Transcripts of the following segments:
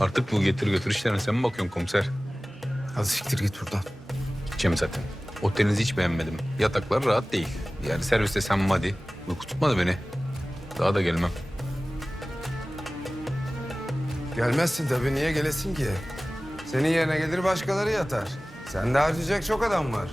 Artık bu getir götür işlerine sen mi bakıyorsun komiser? Hadi siktir git buradan. Gideceğim zaten. Otelinizi hiç beğenmedim. Yataklar rahat değil. Yani serviste sen hadi. Uyku tutmadı beni. Daha da gelmem. Gelmezsin tabii. Niye gelesin ki? Senin yerine gelir başkaları yatar. Sende harcayacak çok adam var.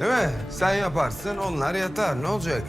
Değil mi? Sen yaparsın, onlar yatar. Ne olacak?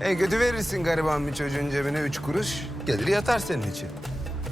E kötü verirsin gariban bir çocuğun cebine üç kuruş. Gelir yatar senin için.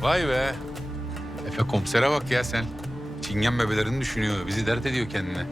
Vay be. Efe komisere bak ya sen. Çingen bebelerini düşünüyor. Bizi dert ediyor kendine.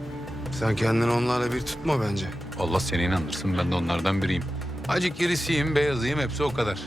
Sen kendini onlarla bir tutma bence. Allah seni inandırsın ben de onlardan biriyim. Acık irisiyim, beyazıyım hepsi o kadar.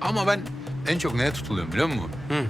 Ama ben en çok neye tutuluyorum biliyor musun? Hı.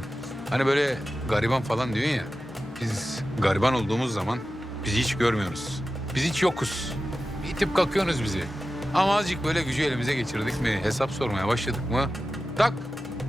Hani böyle gariban falan diyorsun ya. Biz gariban olduğumuz zaman bizi hiç görmüyoruz. Biz hiç yokuz. İtip kalkıyorsunuz bizi. Ama azıcık böyle gücü elimize geçirdik mi, hesap sormaya başladık mı... ...tak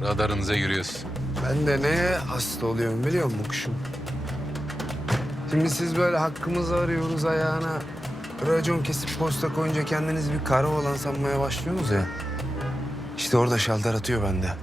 radarınıza giriyoruz. Ben de neye hasta oluyorum biliyor musun kuşum? Şimdi siz böyle hakkımızı arıyoruz ayağına. Racon kesip posta koyunca kendiniz bir kara olan sanmaya başlıyorsunuz ya. İşte orada şalter atıyor bende.